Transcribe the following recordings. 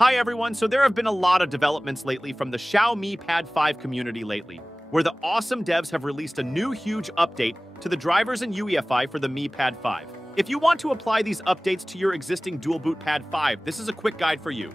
Hi everyone, so there have been a lot of developments lately from the Xiaomi Pad 5 community lately, where the awesome devs have released a new huge update to the drivers and UEFI for the Mi Pad 5. If you want to apply these updates to your existing dual boot Pad 5, this is a quick guide for you.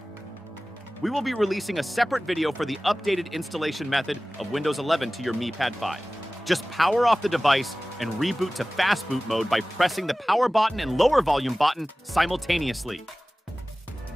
We will be releasing a separate video for the updated installation method of Windows 11 to your Mi Pad 5. Just power off the device and reboot to fast boot mode by pressing the power button and lower volume button simultaneously.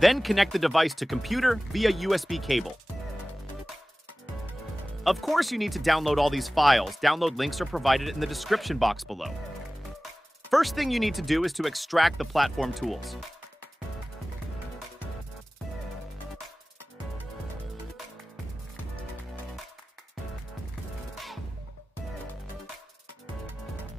Then connect the device to computer via USB cable. Of course, you need to download all these files. Download links are provided in the description box below. First thing you need to do is to extract the platform tools.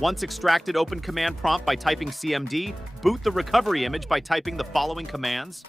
Once extracted, open command prompt by typing cmd, boot the recovery image by typing the following commands.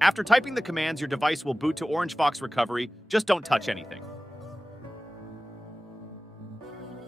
After typing the commands, your device will boot to OrangeFox Recovery, just don't touch anything.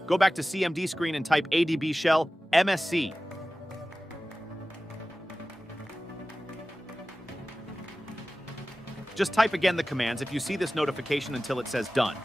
Go back to CMD screen and type ADB shell MSC. Just type again the commands if you see this notification until it says done.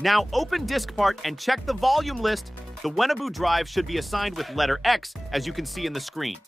Now open DiskPart and check the volume list. The WINNABU drive should be assigned with letter X, as you can see in the screen.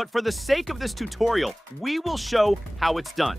But for the sake of this tutorial, we will show how it's done.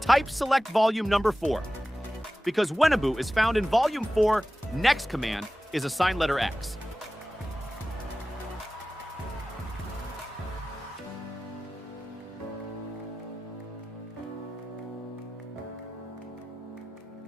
Type select volume number 4. Because WINNABU is found in volume 4, next command is assign letter X.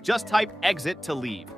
Just type exit to leave.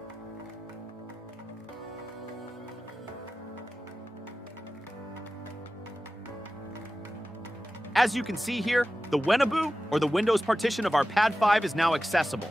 As you can see here, the WINNABU, or the Windows partition of our Pad 5 is now accessible.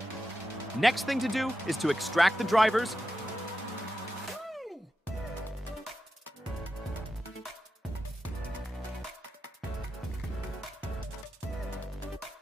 Next thing to do is to extract the drivers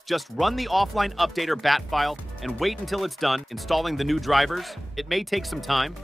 Just run the offline updater bat file and wait until it's done installing the new drivers. It may take some time.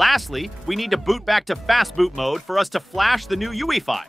Lastly, we need to boot back to fast boot mode for us to flash the new UEFI.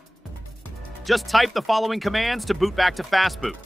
Just type the following commands to boot back to fast boot.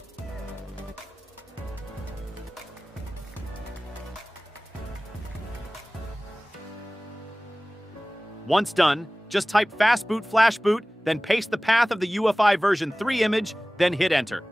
Once done, just type fast boot flash boot, then paste the path of the UEFI version 3 image, then hit enter.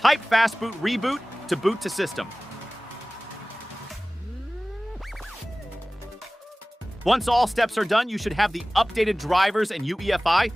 Type fastboot reboot to boot to system. Once all steps are done, you should have the updated drivers and UEFI.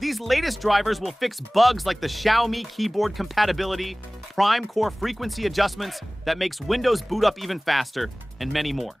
These latest drivers will fix bugs like the Xiaomi keyboard compatibility, prime core frequency adjustments that makes Windows boot up even faster, and many more.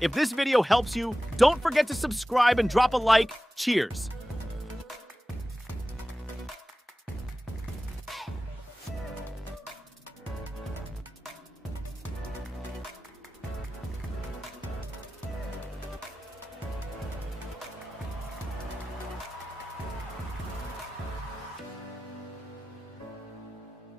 If this video helps you, don't forget to subscribe and drop a like. Cheers!